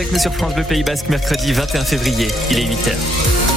Avec nous sur France Pays Basque, mercredi 21 février, il est 8h.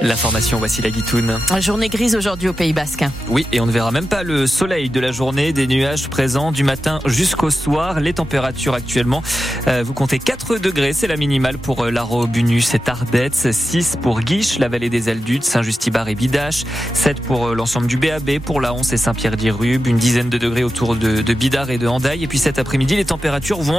L'information, voici la guitoune. Journée grise aujourd'hui au Pays Basque. Oui, et on ne verra même pas le soleil de la journée, des nuages présents du matin jusqu'au soir. Les températures actuellement, euh, vous comptez 4 degrés, c'est la minimale pour Laro, Bunus et Tardets, 6 pour Guiche, la vallée des Aldutes, Saint-Justibar et Bidache, 7 pour euh, l'ensemble du BAB, pour la Honce et Saint-Pierre-d'Irube, une dizaine de degrés autour de, de Bidar et de Handaï. Et puis cet après-midi, les températures vont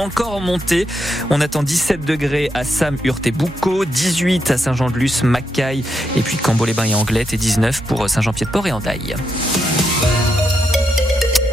encore monter. On attend 17 degrés à Sam, Hurte et Boucau, 18 à Saint-Jean-de-Luz, Macaille et puis Cambo-les-Bains et Anglette et 19 pour Saint-Jean-Pied-de-Port et Andaille.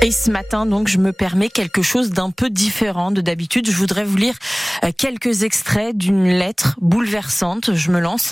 Et ce matin, donc, je me permets quelque chose d'un peu différent de d'habitude. Je voudrais vous lire euh, quelques extraits d'une lettre bouleversante. Je me lance.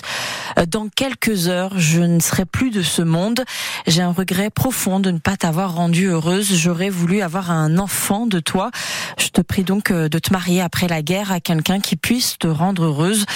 Euh, dans quelques heures, je ne serai plus de ce monde. J'ai un regret profond de ne pas t'avoir rendue heureuse. J'aurais voulu avoir un enfant de toi. Je te prie donc euh, de te marier après la guerre à quelqu'un qui puisse te rendre heureuse.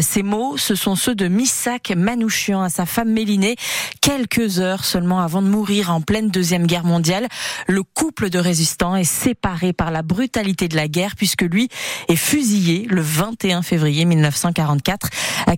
Ces mots, ce sont ceux de Missak Manouchian à sa femme Mélinée, quelques heures seulement avant de mourir en pleine deuxième guerre mondiale. Le couple de résistants est séparé par la brutalité de la guerre puisque lui est fusillé le 21 février 1944.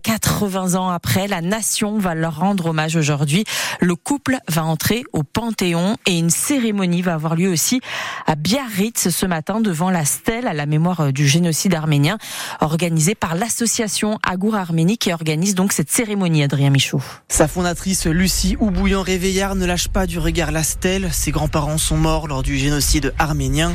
80 ans après, la nation va leur rendre hommage aujourd'hui. Le couple va entrer au Panthéon et une cérémonie va avoir lieu aussi à Biarritz ce matin devant la stèle à la mémoire du génocide arménien organisée par l'association Agour Arménie qui organise donc cette cérémonie, Adrien Michaud. Sa fondatrice Lucie Oubouillant-Réveillard ne lâche pas du regard la stèle. Ses grands-parents sont morts lors du génocide arménien.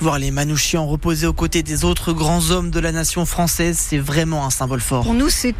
Voir les Manouchians reposer aux côtés des autres grands hommes de la nation française, c'est vraiment un symbole fort. Pour nous, c'est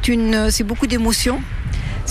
c'est beaucoup d'émotions.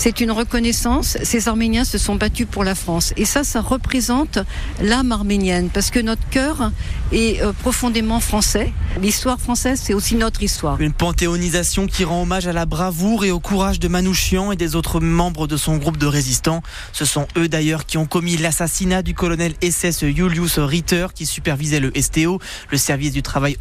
C'est une reconnaissance. Ces Arméniens se sont battus pour la France. Et ça, ça représente l'âme arménienne. Parce que notre cœur est euh, profondément français. L'histoire française, c'est aussi notre histoire. Une panthéonisation qui rend hommage à la bravoure et au courage de Manouchian et des autres membres de son groupe de résistants. Ce sont eux d'ailleurs qui ont commis l'assassinat du colonel SS Julius Ritter qui supervisait le STO, le service du travail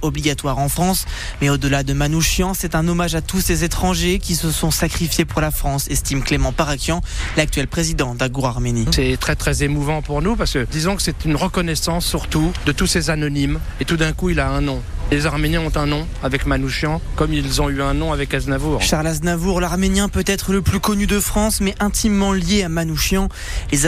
obligatoire en France. Mais au-delà de Manouchian, c'est un hommage à tous ces étrangers qui se sont sacrifiés pour la France, estime Clément Parakian, l'actuel président d'Agour Arménie. C'est très très émouvant pour nous parce que disons que c'est une reconnaissance surtout de tous ces anonymes et tout d'un coup il a un nom. Les Arméniens ont un nom avec Manouchian, comme ils ont eu un nom avec Aznavour. Charles Aznavour, l'Arménien peut-être le plus connu de France, mais intimement lié à Manouchian. Les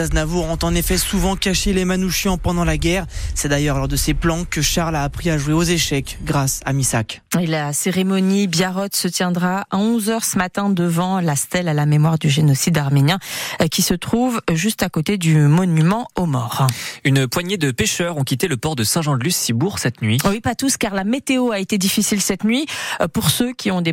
Aznavour ont en effet souvent caché les Manouchians pendant la guerre. C'est d'ailleurs lors de ces plans que Charles a appris à jouer aux échecs grâce à Missak. Et la cérémonie Biarrot se tiendra à 11h ce matin devant la stèle à la mémoire du génocide arménien euh, qui se trouve juste à côté du monument aux morts. Une poignée de pêcheurs ont quitté le port de Saint-Jean-de-Luz-Cibourg cette nuit. Oui, pas tous, car la météo a été difficile cette nuit. Euh, Pour ceux qui ont des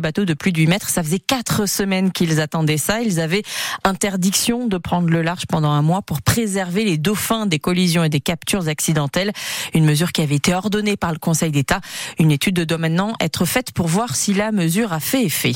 bateaux de plus de 8 mètres, ça faisait quatre semaines qu'ils attendaient ça. Ils avaient interdiction de prendre le large pendant un mois pour préserver les dauphins des collisions et des captures accidentelles. Une mesure qui avait été ordonnée par le Conseil d'État. Une étude doit maintenant être faite pour voir si la mesure a fait effet.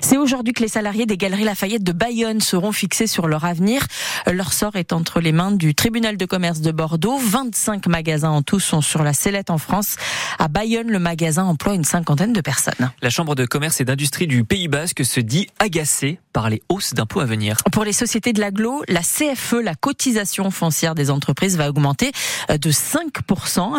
C'est aujourd'hui que les salariés des Galeries Lafayette de Bayonne seront fixés sur leur avenir. Leur sort est entre les mains du tribunal de commerce de Bordeaux. 25 magasins en tout sont sur la sellette en France. À Bayonne, le magasin emploie une cinquantaine de personnes. La Chambre de commerce et d'industrie du Pays Basque se dit agacée par les hausses d'impôts à venir. Pour les sociétés de l'aglo, la CFE, la cotisation foncière des entreprises, va augmenter de 5%,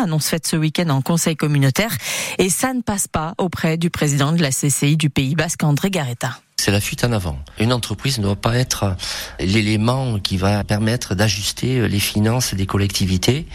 annonce faite ce week-end en conseil communautaire. Et ça ne passe pas auprès du président de la CCI du Pays Basque, André Garetta. C'est la fuite en avant. Une entreprise ne doit pas être l'élément qui va permettre d'ajuster les finances des collectivités.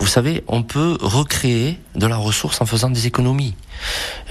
Vous savez, on peut recréer de la ressource en faisant des économies.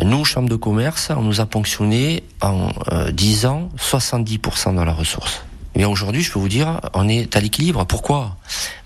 Nous, Chambre de commerce, on nous a ponctionné en euh, 10 ans 70% dans la ressource. Mais aujourd'hui, je peux vous dire, on est à l'équilibre. Pourquoi?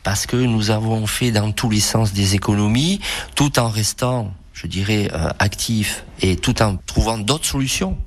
Parce que nous avons fait dans tous les sens des économies, tout en restant, je dirais, euh, actifs et tout en trouvant d'autres solutions.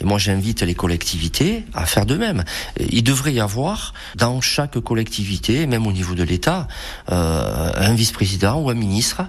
Et moi, j'invite les collectivités à faire de même. Il devrait y avoir dans chaque collectivité, même au niveau de l'État, euh, un vice-président ou un ministre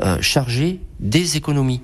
euh, chargé des économies.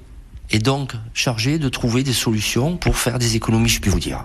Et donc chargé de trouver des solutions pour faire des économies, je peux vous dire.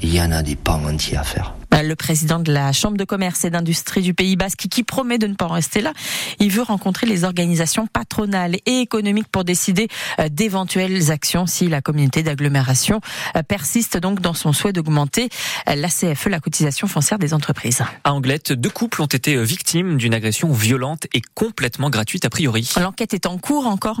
Il y en a des pans entiers à faire. Le président de la Chambre de commerce et d'industrie du Pays Basque qui promet de ne pas en rester là, il veut rencontrer les organisations patronales et économiques pour décider d'éventuelles actions si la communauté d'agglomération persiste donc dans son souhait d'augmenter la CFE, la cotisation foncière des entreprises. À Anglette, deux couples ont été victimes d'une agression violente et complètement gratuite a priori. L'enquête est en cours encore,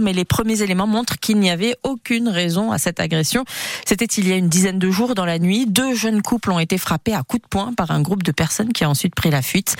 mais les premiers éléments montrent qu'il n'y avait aucune raison à cette agression. C'était il y a une dizaine de jours dans la nuit. Deux jeunes couples ont été frappés à coups de poing par un groupe de personnes qui a ensuite pris la fuite.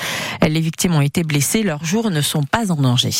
Les victimes ont été blessées. Leurs jours ne sont pas en danger.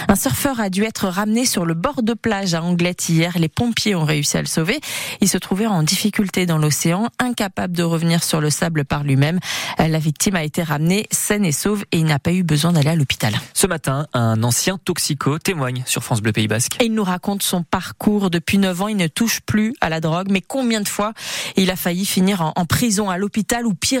Un surfeur a dû être ramené sur le bord de plage à Anglette hier. Les pompiers ont réussi à le sauver. Il se trouvait en difficulté dans l'océan, incapable de revenir sur le sable par lui-même. La victime a été ramenée saine et sauve et il n'a pas eu besoin d'aller à l'hôpital. Ce matin, un ancien toxico témoigne sur France Bleu Pays Basque. Et il nous raconte son parcours. Depuis 9 ans, il ne touche plus à la drogue. Mais combien de fois il a failli finir en, prison, à l'hôpital ou pire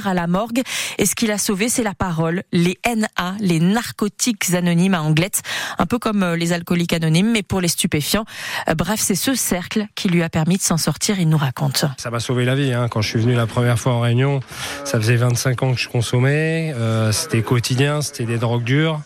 à la morgue Et ce qu'il a sauvé, c'est la parole. Les NA, les narcotiques anonymes à Anglette. Un peu comme euh, les alcooliques anonymes, mais pour les stupéfiants. Euh, bref, c'est ce cercle qui lui a permis de s'en sortir. Il nous raconte. Ça m'a sauvé la vie. Hein. Quand je suis venu la première fois en Réunion, ça faisait 25 ans que je consommais. Euh, c'était quotidien, c'était des drogues dures.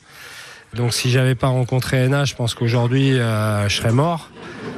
Donc si j'avais pas rencontré NA, je pense qu'aujourd'hui je serais mort.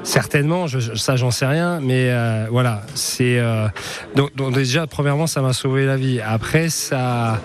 Certainement, je, ça j'en sais rien, mais euh, voilà, c'est euh, donc, donc, déjà premièrement ça m'a sauvé la vie. Après ça,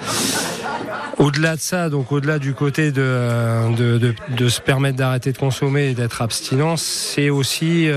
au-delà de ça, donc au-delà du côté de de, de, de se permettre d'arrêter de consommer et d'être abstinent, c'est aussi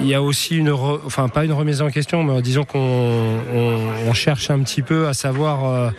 il y a aussi une, enfin pas une remise en question, mais disons qu'on on, on cherche un petit peu à savoir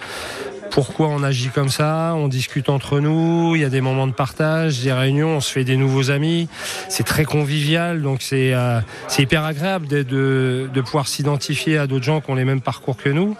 pourquoi on agit comme ça, on discute entre nous, il y a des moments de partage, des réunions, on se fait des nouveaux amis, c'est très convivial, donc c'est euh, hyper agréable de, pouvoir s'identifier à d'autres gens qui ont les mêmes parcours que nous.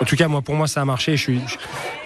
En tout cas, moi, pour moi, ça a marché.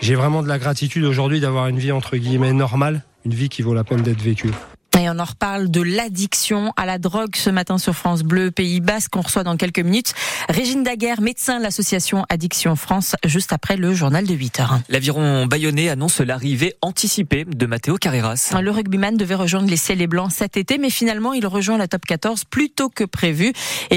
J'ai vraiment de la gratitude aujourd'hui d'avoir une vie entre guillemets normale, une vie qui vaut la peine d'être vécue. Et on en reparle de l'addiction à la drogue ce matin sur France Bleu, Pays Basque, qu'on reçoit dans quelques minutes. Régine Daguerre, médecin de l'association Addiction France, juste après le journal de 8 heures. L'aviron bayonnais annonce l'arrivée anticipée de Matteo Carreras. Le rugbyman devait rejoindre les Ciels et Blancs cet été, mais finalement il rejoint la top 14 plus tôt que prévu et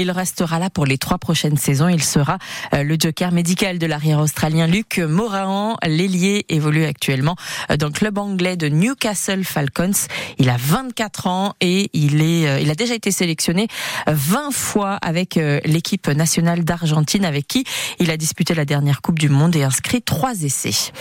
il restera là pour les trois prochaines saisons. Il sera euh, le joker médical de l'arrière australien Luc Morahan. L'ailier évolue actuellement euh, dans le club anglais de Newcastle Falcons. Il a 20 24 ans et il est, euh, il a déjà été sélectionné 20 fois avec euh, l'équipe nationale d'Argentine avec qui il a disputé la dernière Coupe du Monde et inscrit trois essais.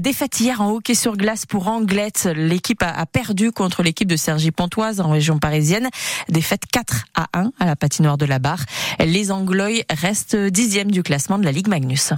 Défaite hier en hockey sur glace pour Anglette. L'équipe a perdu contre l'équipe de Sergi Pontoise en région parisienne. Défaite 4 à 1 à la patinoire de la Barre. Les Anglois restent dixième du classement de la Ligue Magnus.